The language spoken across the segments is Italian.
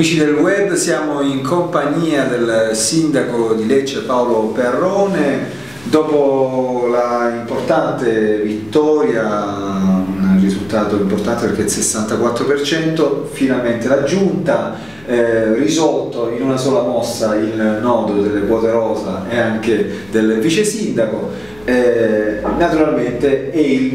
Amici del web, siamo in compagnia del sindaco di Lecce Paolo Perrone. Dopo la importante vittoria, un risultato importante perché il 64%, finalmente la giunta eh, risolto in una sola mossa il nodo delle quote rosa e anche del vice sindaco. Eh, naturalmente è il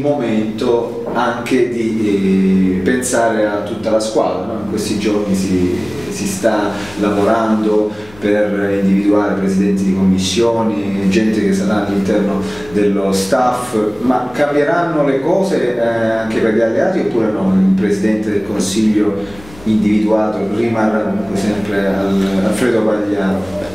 momento anche di, di pensare a tutta la squadra, no? in questi giorni si, si, sta lavorando per individuare presidenti di commissioni, gente che sarà all'interno dello staff, ma cambieranno le cose eh, anche per gli alleati oppure no? Il presidente del consiglio individuato rimarrà comunque sempre al, Alfredo Pagliaro. Il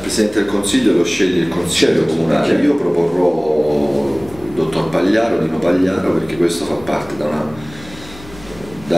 Presidente del Consiglio lo sceglie il Consiglio certo, Comunale, io proporrò il dottor Pagliaro, Dino Pagliaro, perché questo fa parte da una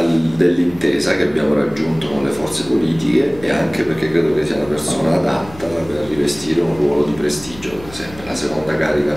dell'intesa che abbiamo raggiunto con le forze politiche e anche perché credo che sia la persona adatta per rivestire un ruolo di prestigio, per esempio la seconda carica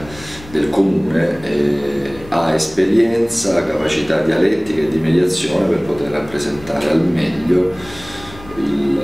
del comune eh, ha esperienza, capacità dialettica e di mediazione per poter rappresentare al meglio il,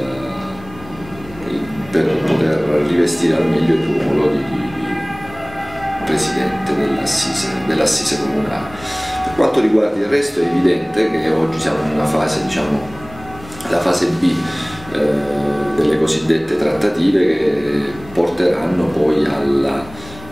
il, per poter rivestire al meglio il ruolo di, di presidente dell'assise, dell'assise comunale. Per quanto riguarda il resto è evidente che oggi siamo in una fase, diciamo, la fase B eh, delle cosiddette trattative che porteranno poi alla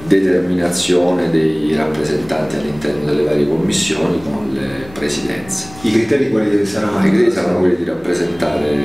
determinazione dei rappresentanti all'interno delle varie commissioni con le presidenze. I criteri quali saranno? I criteri saranno quelli di rappresentare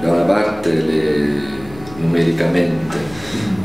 da una parte le, numericamente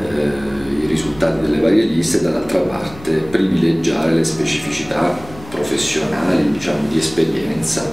eh, i risultati delle varie liste e dall'altra parte privilegiare le specificità professionali, diciamo, di esperienza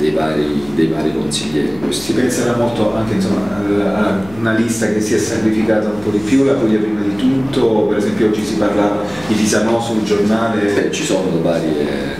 dei vari, dei vari consiglieri. Si penserà molto anche insomma, a una lista che si è sacrificata un po' di più, la Puglia prima di tutto, per esempio oggi si parla di Lisanò sul giornale. Beh, ci sono varie,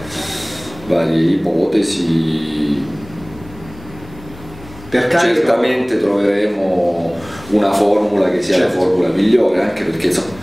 varie ipotesi. Certamente troveremo una formula che sia certo. la formula migliore, anche perché insomma, al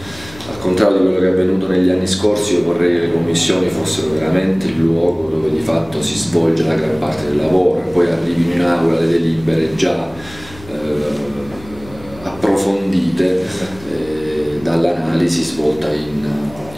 contrario di quello che è avvenuto negli anni scorsi, io vorrei che le commissioni fossero veramente il luogo dove di fatto si svolge la gran parte del lavoro poi arrivino in aula le delibere già eh, approfondite eh, dall'analisi svolta in,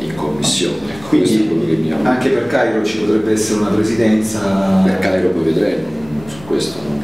in commissione. Ecco, Quindi anche per Cairo ci potrebbe essere una presidenza? Per Cairo poi vedremo, su questo no.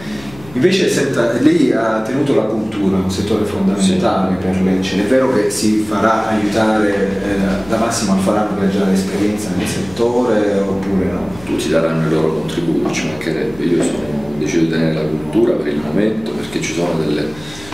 Invece senta, lei ha tenuto la cultura, un settore fondamentale sì. per Lecce, è vero che si farà aiutare eh, da Massimo Alfarano che ha già l'esperienza nel settore oppure no? Tutti daranno il loro contributo, ci mancherebbe, io sono deciso di tenere la cultura per il momento perché ci sono delle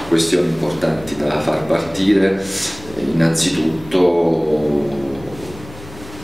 questioni importanti da far partire, innanzitutto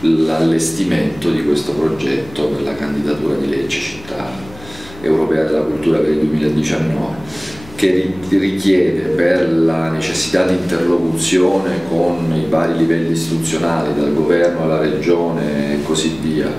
l'allestimento di questo progetto per la candidatura di Lecce città europea della cultura per 2019 che richiede per la necessità di interlocuzione con i vari livelli istituzionali, dal governo alla regione e così via,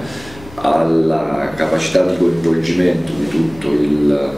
alla capacità di coinvolgimento di tutto il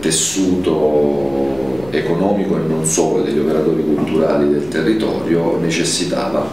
tessuto economico e non solo degli operatori culturali del territorio, necessitava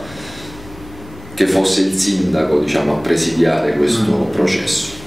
che fosse il sindaco diciamo, a presidiare questo mm. processo.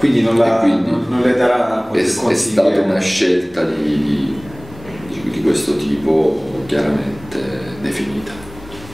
Quindi non, la, quindi non le darà è, è stata una scelta di, di, di questo tipo chiaramente definita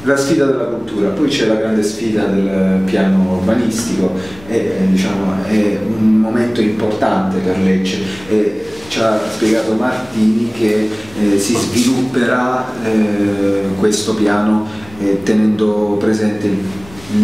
la sfida della cultura, poi c'è la grande sfida del piano urbanistico, è, diciamo, è un momento importante per Lecce. E ci ha spiegato Martini che eh, si svilupperà eh, questo piano eh, tenendo presente il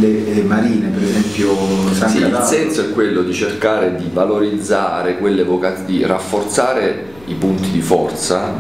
le eh, marine, per esempio San sì, Il senso è quello di cercare di valorizzare quelle di rafforzare i punti di forza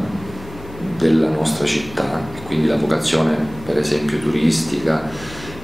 della nostra città, quindi la vocazione per esempio turistica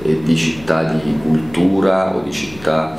e di città di cultura o di città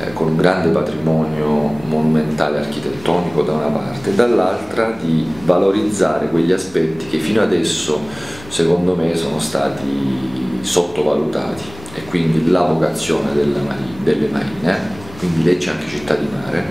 eh, con un grande patrimonio monumentale architettonico da una parte e dall'altra di valorizzare quegli aspetti che fino adesso secondo me sono stati sottovalutati e quindi la vocazione marina, delle marine, quindi Lecce anche città di mare,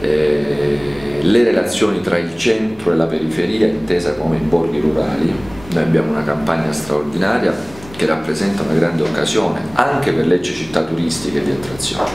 eh, le relazioni tra il centro e la periferia intesa come i borghi rurali, noi abbiamo una campagna straordinaria che rappresenta una grande occasione anche per Lecce città turistiche di attrazione.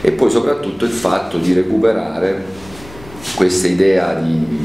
E poi soprattutto il fatto di recuperare questa idea di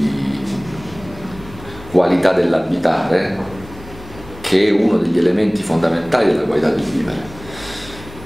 qualità dell'abitare che è uno degli elementi fondamentali della qualità del vivere.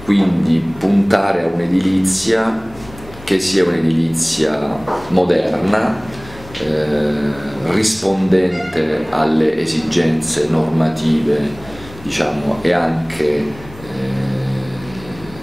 Quindi puntare a un'edilizia che sia un'edilizia moderna, eh, rispondente alle esigenze normative diciamo, e anche eh,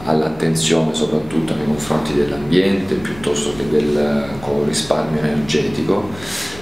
all'attenzione soprattutto nei confronti dell'ambiente piuttosto che del risparmio energetico,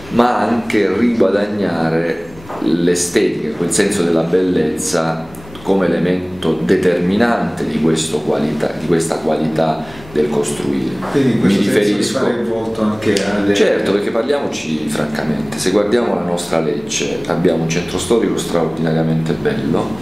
ma anche riguadagnare l'estetica, quel senso della bellezza come elemento determinante di, qualità, di questa qualità del costruire. Quindi in questo Mi riferisco fare volto anche alle... Certo, perché parliamoci francamente, se guardiamo la nostra legge abbiamo un centro storico straordinariamente bello,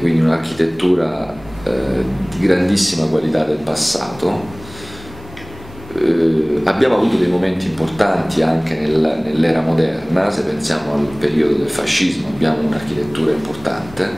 quindi un'architettura eh, di grandissima qualità del passato, eh, abbiamo avuto dei momenti importanti anche nel, nell'era moderna, se pensiamo al periodo del fascismo abbiamo un'architettura importante,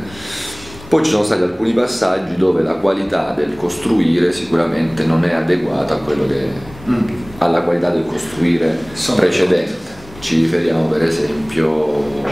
poi ci sono stati alcuni passaggi dove la qualità del costruire sicuramente non è adeguata che, mm. alla qualità del costruire Sono precedente. Ci riferiamo per esempio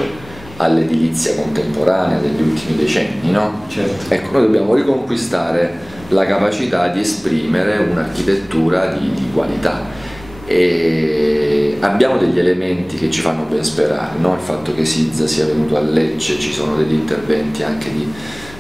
all'edilizia contemporanea degli ultimi decenni, no? Certo. Ecco, noi dobbiamo riconquistare la capacità di esprimere un'architettura di, di qualità e abbiamo degli elementi che ci fanno ben sperare, no? il fatto che Sizza sia venuto a Lecce, ci sono degli interventi anche di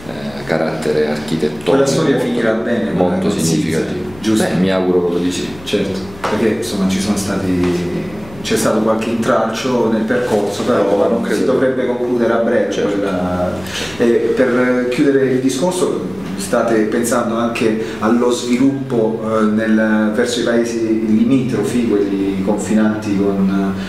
eh, carattere architettonico. Quella storia finirà bene, molto significativo. Giusto? Beh, mi auguro proprio di sì. Certo, perché insomma ci sono stati c'è stato qualche intralcio nel percorso, però non si dovrebbe concludere a breve. Certo. Quella... per chiudere il discorso, state pensando anche allo sviluppo eh, nel, verso i paesi limitrofi, quelli confinanti con,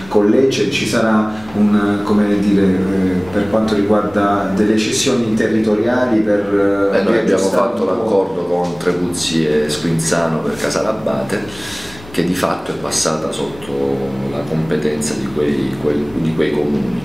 con Lecce, ci sarà un, come dire, eh, per quanto riguarda delle cessioni territoriali per... Eh, noi abbiamo fatto l'accordo con Trepuzzi e Squinzano per Casalabate che di fatto è passata sotto la competenza di quei, quei, di quei comuni.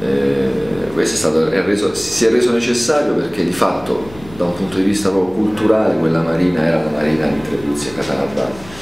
Eh, questo è stato, è reso, si è reso necessario perché di fatto da un punto di vista proprio culturale quella marina era la marina di Trepuzzi e Casalabate.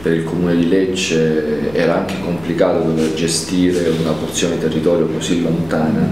Per il comune di Lecce era anche complicato dover gestire una porzione di territorio così lontana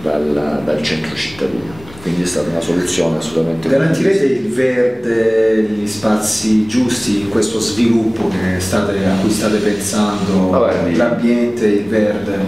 dal, dal centro cittadino quindi è stata una soluzione assolutamente garantirete il verde gli spazi giusti in questo sviluppo state, a cui state pensando? L'ambiente il verde?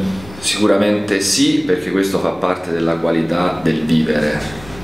Sicuramente sì perché questo fa parte della qualità del vivere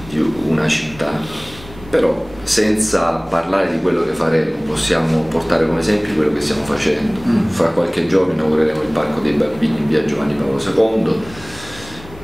di una città. Però senza parlare di quello che faremo possiamo portare come esempio quello che stiamo facendo. Mm. fra qualche giorno inaugureremo il parco dei bambini in via Giovanni Paolo II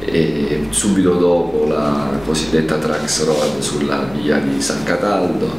e subito dopo la cosiddetta Trax Road sulla via di San Cataldo,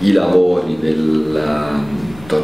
i lavori del,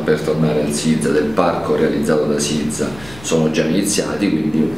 per tornare al Sizza, del parco realizzato da Sizza sono già iniziati, quindi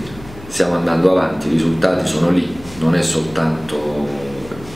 stiamo andando avanti, i risultati sono lì, non è soltanto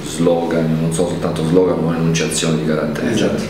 slogan, non sono soltanto slogan ma enunciazioni di carattere esatto.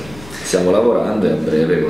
Stiamo lavorando e a breve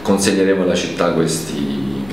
consegneremo alla città questi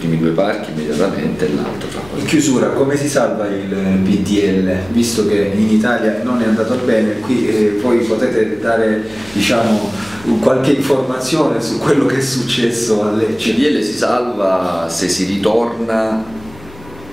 primi due parchi immediatamente e l'altro fra qualche In chiusura, come si salva il PDL? Visto che in Italia non è andato bene, qui eh, poi potete dare diciamo, qualche informazione su quello che è successo a Lecce. Il PDL si salva se si ritorna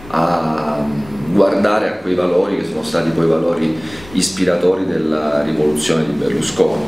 a guardare a quei valori che sono stati poi valori ispiratori della rivoluzione di Berlusconi,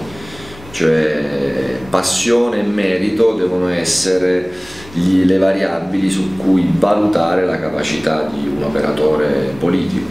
cioè passione e merito devono essere gli, le variabili su cui valutare la capacità di un operatore politico.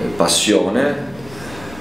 Eh, passione,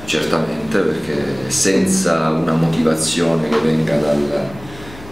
certamente, perché senza una motivazione che venga dal,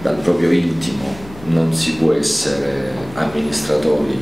dal proprio intimo non si può essere amministratori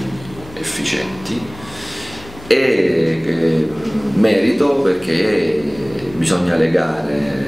efficienti e merito perché bisogna legare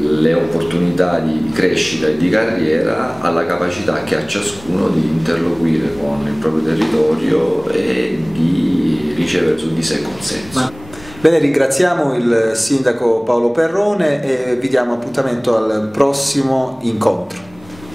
le opportunità di crescita e di carriera alla capacità che ha ciascuno di interloquire con il proprio territorio e di ricevere su di sé consenso. Bene, ringraziamo il sindaco Paolo Perrone e vi diamo appuntamento al prossimo incontro.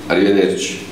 Arrivederci.